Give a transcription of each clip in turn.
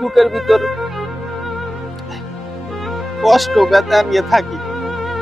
বুকের ভিতর কষ্ট, ব্যথা নিয়ে থাকি,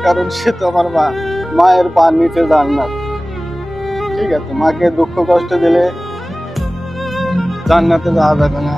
কারণ সে তো আমার মা। মায়ের পা নিচে যান না। ঠিক আছে, মাকে দুঃখ, কষ্ট দিলে জান্নাতে যাওয়া যাবে না।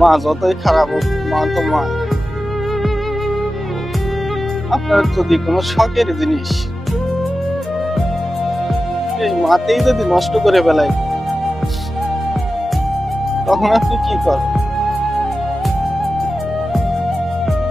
মা যতই খারাপ হোক, মা তো মা। আপনার যদি কোনো শখের জিনিস, এই মাতেই যদি নষ্ট করে ফেলায় তখন আপনি কি করবেন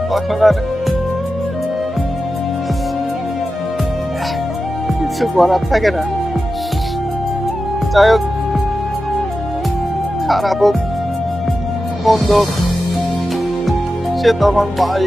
তখন আর কিছু করার থাকে না। যাই হোক, খারাপ হোক, মন্দ সে তো আমার ভাই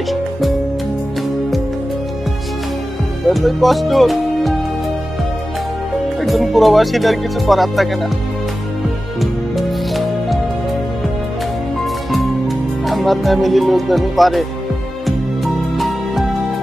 কষ্ট, একজন প্রবাসীদের কিছু করার থাকে না। আমার ফ্যামিলির লোকজনই পারে,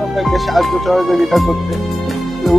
আপনাকে সাহায্য সহযোগিতা করতে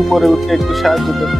উপরে উঠে একটু সাহায্য করতে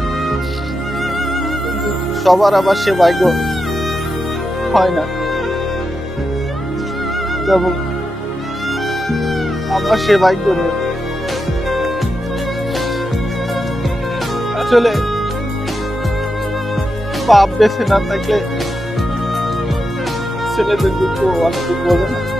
সবার আবার সে ভাগ্য হয় না। যেমন আমার সে ভাগ্য নেই আসলে বাপ বেছে না থাকলে ছেলেদের দুঃখ অনেক দুঃখ না।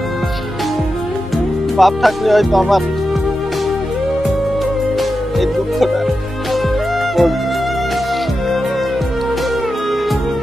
বাপ থাকলে হয়তো আমার এই দুঃখটা।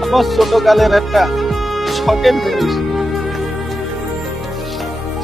আমার ছোটকালের একটা শখের জিনিস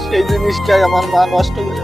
সেই জিনিসটাই আমার মা নষ্ট করে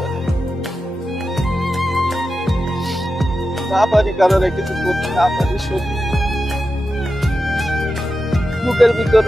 না পারি কারণে কিছু করতে, না পারি সত্যি বুকের ভিতর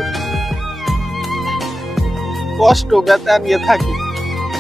কষ্ট, ব্যথা নিয়ে থাকি,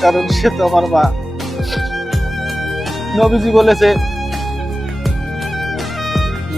কারণ সে তো আমার মা। নবীজি বলেছে,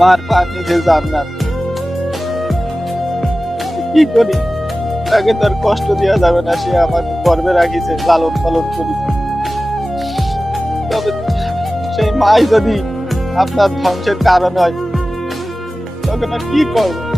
মার পা নিজে জান্নাত কি করি? তাকে তার কষ্ট দেওয়া যাবে না, সে আমার গর্বে রাখিছে, লালন পালন করেছে তবে সেই মাই যদি আপনার ধ্বংসের কারণ হয়, তখন আর কি করব?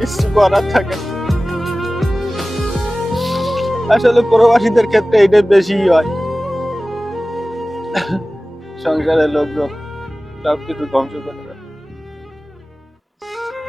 কিছু করার থাকে আসলে প্রবাসীদের ক্ষেত্রে এটাই বেশি হয়। সংসারের লোকজন সবকিছু ধ্বংস করে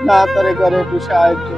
না তারে করে একটু সাহায্য,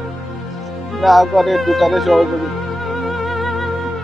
না করে একটু তারে সহযোগিতা।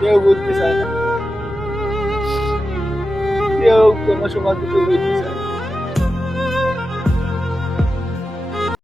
কেউ বুঝতে চায় না। কেউ কোনো সময় কিছু বুঝতে চায় না।